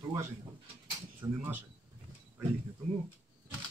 провадження це не наше, а їхнє. Тому,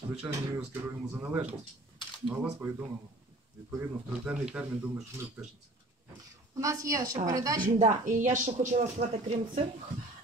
звичайно, ми його скеруємо за належність, а вас повідомимо. Відповідно, в триденний термін думаю, що ми впишемося. У нас є ще передача. Да, і я ще хотіла сказати, крім цих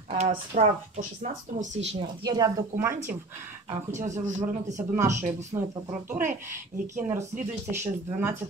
е, справ по 16 січня, от є ряд документів. е, Хотілося звернутися до нашої обласної прокуратури, які не розслідуються ще з 12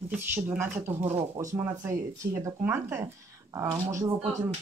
2012 року. Ось у мене це ці є документи. Е, Можливо, потім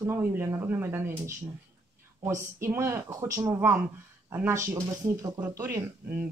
Піскунова Юлія, Народний майдан Вінниччини. Ось, і ми хочемо вам, нашій обласній прокуратурі,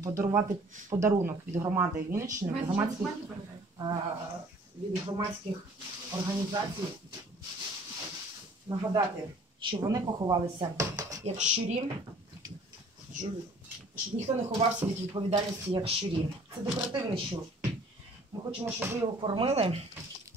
подарувати подарунок від громади Вінниччини, від громадських е, від громадських організацій нагадати, що вони поховалися як щурі, щоб ніхто не ховався від відповідальності як щурі. Це декоративний щур. Ми хочемо, щоб ви його кормили,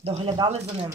доглядали за ним.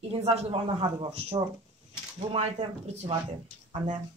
І він завжди вам нагадував, що ви маєте працювати, а не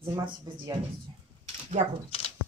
займатися бездіяльністю. Дякую.